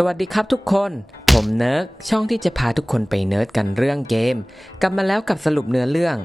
สวัสดีครับทุกคน ผมเนิร์กช่องที่จะพาทุกคนไปเนิร์ดกันเรื่องเกม กลับมาแล้วกับสรุปเนื้อเรื่อง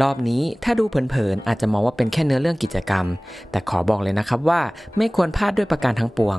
รอบนี้ถ้าดูเผินๆอาจจะมองว่าเป็นแค่เนื้อเรื่องกิจกรรม แต่ขอบอกเลยนะครับว่าไม่ควรพลาดด้วยประการทั้งปวง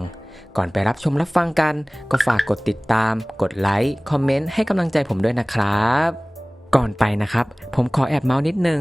ก่อนไปรับชมรับฟังกัน ก็ฝากกดติดตาม กดไลค์ คอมเมนต์ให้กำลังใจผมด้วยนะครับ ก่อนไปนะครับ ผมขอแอบเมาส์นิดนึง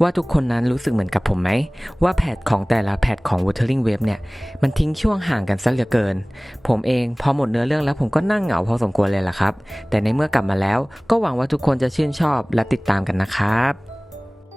ว่าทุกคนนั้นรู้สึกเหมือนกับผมไหม ว่าแพดของแต่ละแพดของ Wuthering Wave เนี่ย มันทิ้งช่วงห่างกันซะเหลือเกิน ผมเองพอหมดเนื้อเรื่องแล้วผมก็นั่งเหงาพอสมควรเลยล่ะครับ แต่ในเมื่อกลับมาแล้วก็หวังว่าทุกคนจะชื่นชอบและติดตามกันนะครับ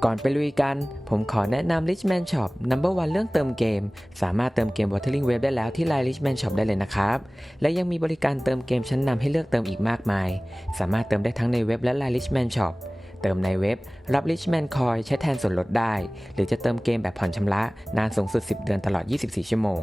ก่อนไปลุยกัน ผมขอแนะนำ Richman Shop Number One เรื่องเติมเกม สามารถเติมเกม Wuthering Wave ได้แล้วที่ Line Richman Shop ได้เลยนะครับ และยังมีบริการเติมเกมชั้นนำให้เลือกเติมอีกมากมาย สามารถเติมได้ทั้งในเว็บและ Line Richman Shop เติมในเว็บ รับ Richman Coin ใช้แทนส่วนลดได้ หรือจะเติมเกมแบบผ่อนชำระ นานสูงสุด 10 เดือนตลอด 24 ชั่วโมง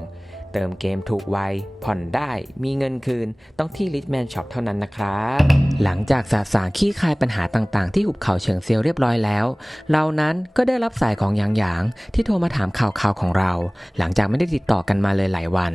เติมเกมถูกไว ผ่อนได้มีเงินคืน ต้องที่ Richman Shop เท่านั้นนะครับ หลังจากสาสางขี้คายปัญหาต่างๆ ที่หุบเขาเฉิงเซียวเรียบร้อยแล้ว เรานั้นก็ได้รับสายของหยางหยางที่โทรมาถามข่าวๆของเรา หลังจากไม่ได้ติดต่อกันมาเลยหลายวัน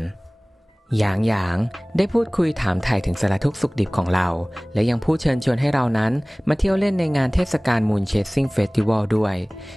หยางหยางได้พูดคุยถามถ่ายถึงสารทุกสุขดิบของเรา และยังพูดเชิญชวนให้เรานั้น มาเที่ยวเล่นในงานเทศกาลมูนเชสซิ่งเฟสติวัลด้วย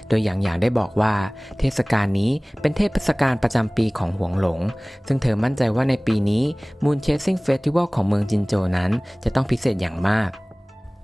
โดยหยางหยางได้บอกว่า เทศกาลนี้เป็นเทศกาลประจำปีของหวงหลง ซึ่งเธอมั่นใจว่าในปีนี้มูนเชสซิ่งเฟสติวัลของเมืองจินโจนั้น จะต้องพิเศษอย่างมาก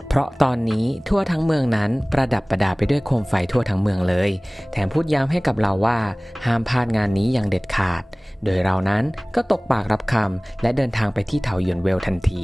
เพราะตอนนี้ทั่วทั้งเมืองนั้นประดับประดาไปด้วยโคมไฟทั่วทั้งเมืองเลย แถมพูดย้ำให้กับเราว่า ห้ามพลาดงานนี้อย่างเด็ดขาด โดยเรานั้นก็ตกปากรับคำและเดินทางไปที่เถาหยวนเวลทันที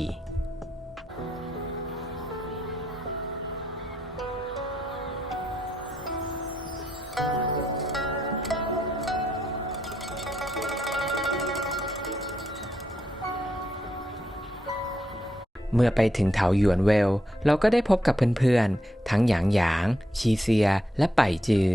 เมื่อไปถึงเถาหยวนเวล เราก็ได้พบกับเพื่อนๆ ทั้งหยางหยาง ชีเซีย และไป่จือ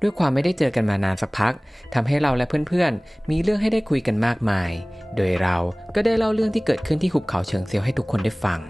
ด้วยความไม่ได้เจอกันมานานสักพักทำให้เราและเพื่อนๆ มีเรื่องให้ได้คุยกันมากมาย โดยเราก็ได้เล่าเรื่องที่เกิดขึ้นที่หุบเขาเชิงเซียวให้ทุกคนได้ฟัง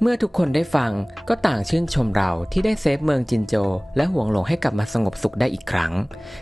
เมื่อทุกคนได้ฟังก็ต่างชื่นชมเราที่ได้เซฟเมืองจินโจ และห่วงหลงให้กลับมาสงบสุขได้อีกครั้ง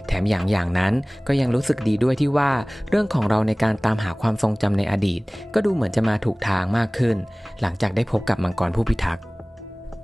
แถมอย่างอย่างนั้นก็ยังรู้สึกดีด้วยที่ว่าเรื่องของเราในการตามหาความทรงจำในอดีต ก็ดูเหมือนจะมาถูกทางมากขึ้น หลังจากได้พบกับมังกรผู้พิทักษ์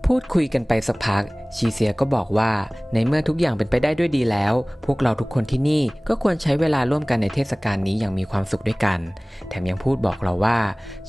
พูดคุยกันไปสักพัก ชีเซียก็บอกว่า ในเมื่อทุกอย่างเป็นไปได้ด้วยดีแล้ว พวกเราทุกคนที่นี่ก็ควรใช้เวลาร่วมกันในเทศกาลนี้อย่างมีความสุขด้วยกัน แถมยังพูดบอกเราว่า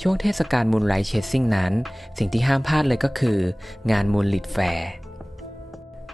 ช่วงเทศกาลมูนไลท์เชสซิ่งนั้น สิ่งที่ห้ามพลาดเลยก็คือ งานมูนลิดแฟร์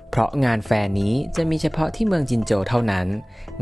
เพราะงานแฟร์นี้จะมีเฉพาะที่เมืองจินโจเท่านั้น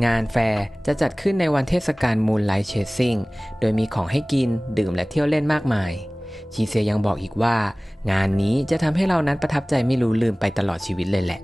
งานแฟร์จะจัดขึ้นในวันเทศกาลมูนไลท์เชสซิ่งโดยมีของให้กินดื่มและเที่ยวเล่นมากมาย ชีเซียยังบอกอีกว่า งานนี้จะทำให้เรานั้นประทับใจไม่รู้ลืมไปตลอดชีวิตเลยแหละ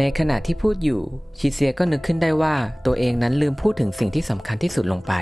ในขณะที่พูดอยู่ ชีเซียก็นึกขึ้นได้ว่าตัวเองนั้นลืมพูดถึงสิ่งที่สำคัญที่สุดลงไป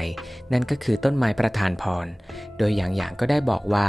นั่นก็คือต้นไม้ประทานพร โดยอย่างอย่างก็ได้บอกว่า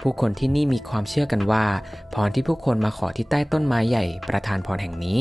ผู้คนที่นี่มีความเชื่อกันว่า พรที่ผู้คนมาขอที่ใต้ต้นไม้ใหญ่ประทานพรแห่งนี้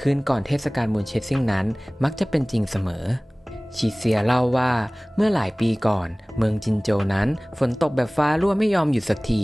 คืนก่อนเทศกาลมูนเชสซิ่งนั้น มักจะเป็นจริงเสมอ ชีเซียเล่าว่าเมื่อหลายปีก่อน เมืองจินโจนั้นฝนตกแบบฟ้ารั่วไม่ยอมหยุดสักที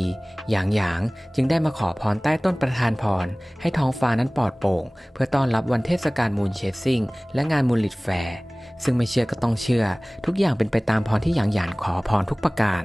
หยางหยางจึงได้มาขอพรใต้ต้นประธานพร ให้ท้องฟ้านั้นปลอดโปร่ง เพื่อต้อนรับวันเทศกาลมูนเชสซิ่ง และงานมูลิดแฟร์ ซึ่งไม่เชื่อก็ต้องเชื่อ ทุกอย่างเป็นไปตามพรที่หยางหยางขอพรทุกประการ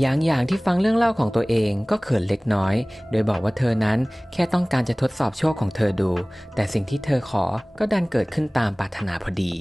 หยางหยางที่ฟังเรื่องเล่าของตัวเองก็เขินเล็กน้อย โดยบอกว่าเธอนั้นแค่ต้องการจะทดสอบโชคของเธอดู แต่สิ่งที่เธอขอก็ดันเกิดขึ้นตามปรารถนาพอดี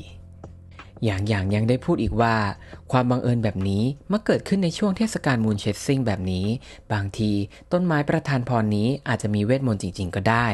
อย่างอย่างยังได้พูดอีกว่า ความบังเอิญแบบนี้มักเกิดขึ้นในช่วงเทศกาลมูนเชสซิ่งแบบนี้ บางทีต้นไม้ประทานพรนี้อาจจะมีเวทมนต์จริง ๆ ก็ได้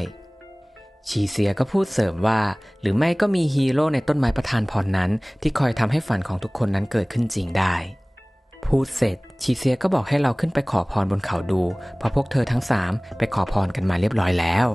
ชีเซียก็พูดเสริมว่า หรือไม่ก็มีฮีโร่ในต้นไม้ประทานพรนั้น ที่คอยทำให้ฝันของทุกคนนั้นเกิดขึ้นจริงได้ พูดเสร็จ ชีเซียก็บอกให้เราขึ้นไปขอพรบนเขาดู เพราะพวกเธอทั้งสามไปขอพรกันมาเรียบร้อยแล้ว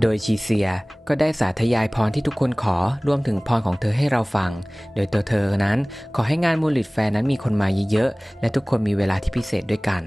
โดยชีเซียก็ได้สาธยายพรที่ทุกคนขอรวมถึงพรของเธอให้เราฟัง โดยตัวเธอนั้นขอให้งานมูลิดแฟร์นั้นมีคนมาเยอะๆ และทุกคนมีเวลาที่พิเศษด้วยกัน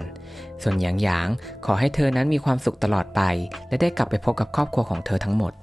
ส่วนหยางหยางขอให้เธอนั้นมีความสุขตลอดไป และได้กลับไปพบกับครอบครัวของเธอทั้งหมด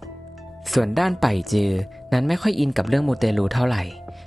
ส่วนด้านไปจือนั้นไม่ค่อยอินกับเรื่องมูเตลูเท่าไหร่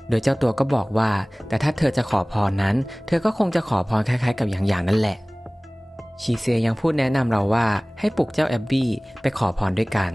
โดยเจ้าตัวก็บอกว่า แต่ถ้าเธอจะขอพรนั้น เธอก็คงจะขอพรคล้ายๆ กับหยางหยางนั่นแหละ ชีเซียยังพูดแนะนำเราว่าให้ปลุกเจ้าแอบบี้ไปขอพรด้วยกัน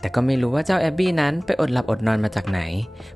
แต่ก็ไม่รู้ว่าเจ้าแอบบี้นั้นไปอดหลับอดนอนมาจากไหน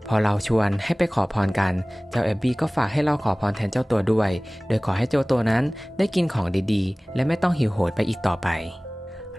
พอเราชวนให้ไปขอพรกัน เจ้าแอบบี้ก็ฝากให้เราขอพรแทนเจ้าตัวด้วย โดยขอให้เจ้าตัวนั้นได้กินของดีๆ และไม่ต้องหิวโหยไปอีกต่อไป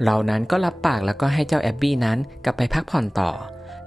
เรานั้นก็รับปากแล้วก็ให้เจ้าแอบบี้นั้นกลับไปพักผ่อนต่อ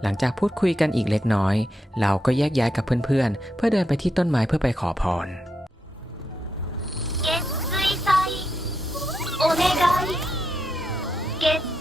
หลังจากพูดคุยกันอีกเล็กน้อย เราก็แยกย้ายกับเพื่อนๆเพื่อเดินไปที่ต้นไม้เพื่อไปขอพร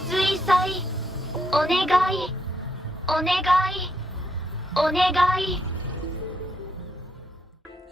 水祭お願いお願いお願い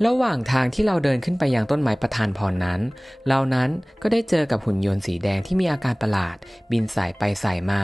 ระหว่างทางที่เราเดินขึ้นไปยังต้นไม้ประธานพรนั้น เรานั้นก็ได้เจอกับหุ่นยนต์สีแดงที่มีอาการประหลาด บินสายไปสายมา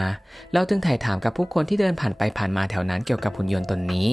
เราจึงถ่ายถามกับผู้คนที่เดินผ่านไปผ่านมาแถวนั้นเกี่ยวกับหุ่นยนต์ตนนี้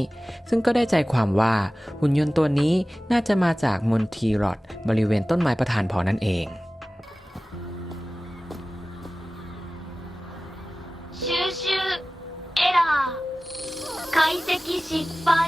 ซึ่งก็ได้ใจความว่าหุ่นยนต์ตัวนี้น่าจะมาจากมอนทีรอดบริเวณต้นไม้ประธานพรนั่นเอง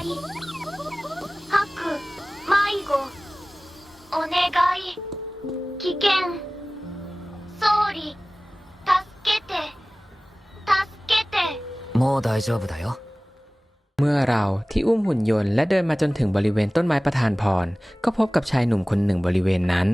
敗白迷子お願い。危険。総理助けて。助けて。もう大丈夫だよ。 เมื่อเราที่อุ้มหุ่นยนต์และเดินมาจนถึงบริเวณต้นไม้ประธานพร ก็พบกับชายหนุ่มคนหนึ่งบริเวณนั้น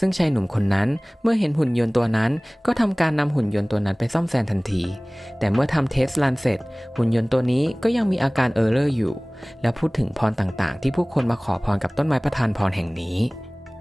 ซึ่งชายหนุ่มคนนั้นเมื่อเห็นหุ่นยนต์ตัวนั้น ก็ทำการนำหุ่นยนต์ตัวนั้นไปซ่อมแซมทันที แต่เมื่อทำเทสลันเสร็จ หุ่นยนต์ตัวนี้ก็ยังมีอาการเออร์เลอร์อยู่ และพูดถึงพรต่างๆ ที่ผู้คนมาขอพรกับต้นไม้ประธานพรแห่งนี้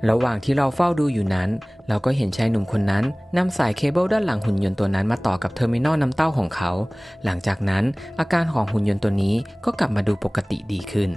ระหว่างที่เราเฝ้าดูอยู่นั้น เราก็เห็นชายหนุ่มคนนั้นนำสายเคเบิลด้านหลังหุ่นยนต์ตัวนั้นมาต่อกับเทอร์มินอลน้ำเต้าของเขา หลังจากนั้นอาการของหุ่นยนต์ตัวนี้ก็กลับมาดูปกติดีขึ้น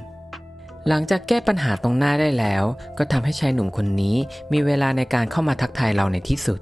หลังจากแก้ปัญหาตรงหน้าได้แล้ว ก็ทำให้ชายหนุ่มคนนี้มีเวลาในการเข้ามาทักทายเราในที่สุด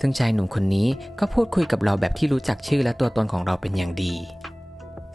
ซึ่งชายหนุ่มคนนี้ก็พูดคุยกับเราแบบที่รู้จักชื่อและตัวตนของเราเป็นอย่างดี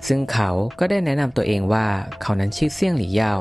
ซึ่งเขาก็ได้แนะนำตัวเองว่าเขานั้นชื่อเซี่ยงหลี่เย่า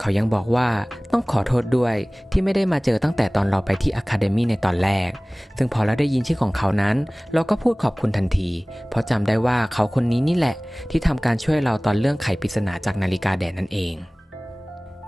เขายังบอกว่าต้องขอโทษด้วยที่ไม่ได้มาเจอตั้งแต่ตอนเราไปที่อะคาเดมีในตอนแรก ซึ่งพอเราได้ยินชื่อของเขานั้น เราก็พูดขอบคุณทันที เพราะจำได้ว่าเขาคนนี้นี่แหละ ที่ทำการช่วยเราตอนเรื่องไขปริศนาจากนาฬิกาแดดนั่นเอง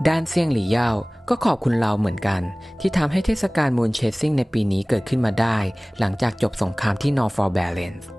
ด้านเซี่ยงหลี่เย่าก็ขอบคุณเราเหมือนกัน ที่ทำให้เทศกาลมูนเชสซิ่งในปีนี้เกิดขึ้นมาได้ หลังจากจบสงครามที่นอร์ฟอร์แบเลนส์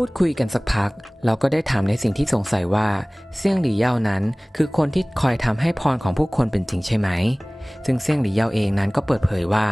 พูดคุยกันสักพัก เราก็ได้ถามในสิ่งที่สงสัยว่าเซี่ยงหลี่เย่านั้น คือคนที่คอยทำให้พรของผู้คนเป็นจริงใช่ไหม ซึ่งเซี่ยงหลี่เย่าเองนั้นก็เปิดเผยว่า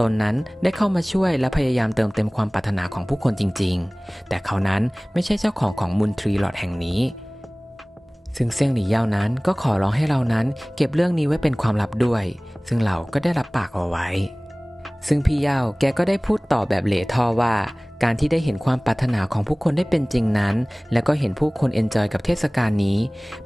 ตนนั้นได้เข้ามาช่วยและพยายามเติมเต็มความปรารถนาของผู้คนจริง ๆ แต่เขานั้นไม่ใช่เจ้าของของมุนทรีหลอดแห่งนี้ ซึ่งเซี่ยงหลี่เย่านั้นก็ขอร้องให้เรานั้น เก็บเรื่องนี้ไว้เป็นความลับด้วย ซึ่งเราก็ได้รับปากเอาไว้ซึ่งพี่เย่าแกก็ได้พูดต่อแบบเหล่ท่อว่า การที่ได้เห็นความปรารถนาของผู้คนได้เป็นจริงนั้น แล้วก็เห็นผู้คนเอนจอยกับเทศกาลนี้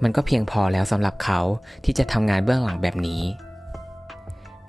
มันก็เพียงพอแล้วสำหรับเขาที่จะทำงานเบื้องหลังแบบนี้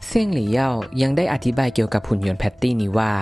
เซี่ยงหลี่เย่ายังได้อธิบายเกี่ยวกับหุ่นยนต์แพตตี้นี้ว่า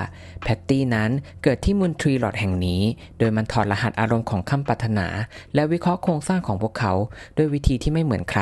แพตตี้นั้นเกิดที่มุนทรีลอดแห่งนี้ โดยมันถอดรหัสอารมณ์ของคำปรารถนา และวิเคราะห์โครงสร้างของพวกเขาด้วยวิธีที่ไม่เหมือนใคร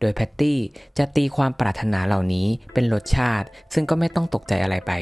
โดยแพตตี้จะตีความปรารถนาเหล่านี้เป็นรสชาติ ซึ่งก็ไม่ต้องตกใจอะไรไป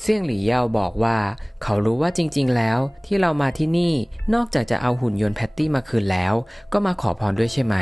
เซี่ยงหลี่เย่าบอกว่า เขารู้ว่าจริง ๆ แล้วที่เรามาที่นี่นอกจากจะเอาหุ่นยนต์แพตตี้มาคืนแล้ว ก็มาขอพรด้วยใช่ไหม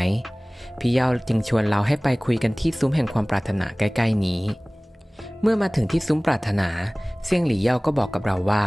พี่เย่าจึงชวนเราให้ไปคุยกันที่ซุ้มแห่งความปรารถนาใกล้ ๆ นี้ เมื่อมาถึงที่ซุ้มปรารถนา เซี่ยงหลี่เย่าก็บอกกับเราว่า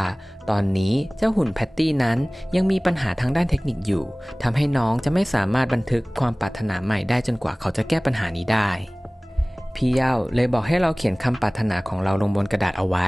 ตอนนี้เจ้าหุ่นแพตตี้นั้นยังมีปัญหาทางด้านเทคนิคอยู่ทำให้น้องจะไม่สามารถบันทึกความปรารถนาใหม่ได้จนกว่าเขาจะแก้ปัญหานี้ได้ พี่เย่าเลยบอกให้เราเขียนคำปรารถนาของเราลงบนกระดาษเอาไว้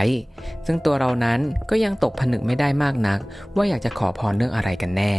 ซึ่งตัวเรานั้นก็ยังตกผนึกไม่ได้มากนัก ว่าอยากจะขอพรเรื่องอะไรกันแน่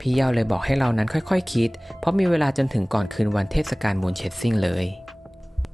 พี่เย่าเลยบอกให้เรานั้นค่อยๆคคิด เพราะมีเวลาจนถึงก่อนคืนวันเทศกาลมูนเชดซิ่งเลย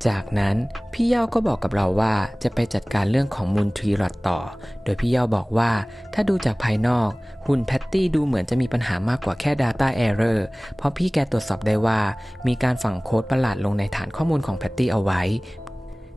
จากนั้น พี่เย่าก็บอกกับเราว่าจะไปจัดการเรื่องของมูนทรีรอดต่อ โดยพี่เย่าบอกว่าถ้าดูจากภายนอก หุ่นแพตตี้ดูเหมือนจะมีปัญหามากกว่าแค่ Data Error เพราะพี่แกตรวจสอบได้ว่า มีการฝังโค้ดประหลาดลงในฐานข้อมูลของแพตตี้เอาไว้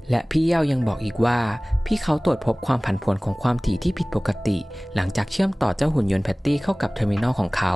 และพี่เย่ายังบอกอีกว่า พี่เขาตรวจพบความผันผวนของความถี่ที่ผิดปกติ หลังจากเชื่อมต่อเจ้าหุ่นยนต์แพตตี้เข้ากับเทอร์มินอลของเขา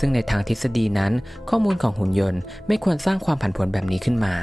ซึ่งในทางทฤษฎีนั้น ข้อมูลของหุ่นยนต์ไม่ควรสร้างความผันผวนแบบนี้ขึ้นมา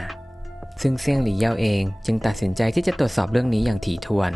ซึ่งเซี่ยงหลี่เย่าเองจึงตัดสินใจที่จะตรวจสอบเรื่องนี้อย่างถี่ถ้วน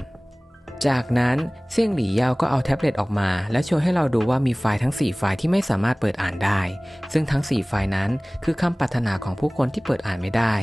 จากนั้นเซี่ยงหลี่เย่าก็เอาแท็บเล็ตออกมา และโชว์ให้เราดูว่ามีไฟล์ทั้ง 4 ไฟล์ที่ไม่สามารถเปิดอ่านได้ ซึ่งทั้ง 4 ไฟล์นั้นคือคำปรารถนาของผู้คนที่เปิดอ่านไม่ได้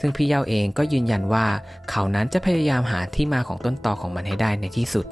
ซึ่งพี่เย่าเองก็ยืนยันว่า เขานั้นจะพยายามหาที่มาของต้นตอของมันให้ได้ในที่สุด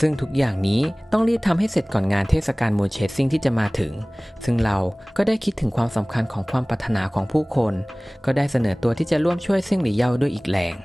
ซึ่งทุกอย่างนี้ต้องรีบทำให้เสร็จก่อนงานเทศกาลมูนเชสซิ่งที่จะมาถึง ซึ่งเราก็ได้คิดถึงความสำคัญของความปรารถนาของผู้คน ก็ได้เสนอตัวที่จะร่วมช่วยซี่งหลี่เย่าด้วยอีกแรง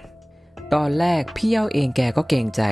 ตอนแรกพี่เย่าเองแกก็เกรงใจ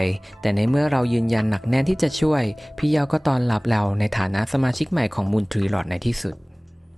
แต่ในเมื่อเรายืนยันหนักแน่นที่จะช่วย พี่เย่าก็ตอนรับเราในฐานะสมาชิกใหม่ของมูนทรีหลอดในที่สุด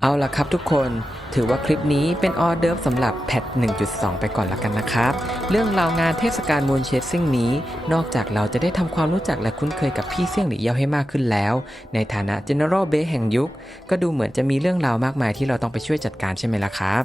เอาล่ะครับทุกคนถือว่าคลิปนี้เป็นออเดิร์ฟสำหรับแพท 1.2 ไปก่อนละกันนะครับ เรื่องราวงานเทศกาลมูนเชสซิ่งนี้ นอกจากเราจะได้ทำความรู้จักและคุ้นเคยกับพี่เสี่ยงหลี่เยาให้มากขึ้นแล้ว ในฐานะ General b a s แห่งยุค ก็ดูเหมือนจะมีเรื่องราวมากมายที่เราต้องไปช่วยจัดการใช่ไหมล่ะครับ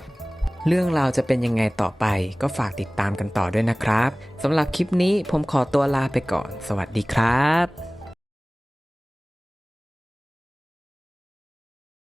เรื่องราวจะเป็นยังไงต่อไป ก็ฝากติดตามกันต่อด้วยนะครับสำหรับคลิปนี้ผมขอตัวลาไปก่อน สวัสดีครับ